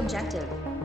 objective.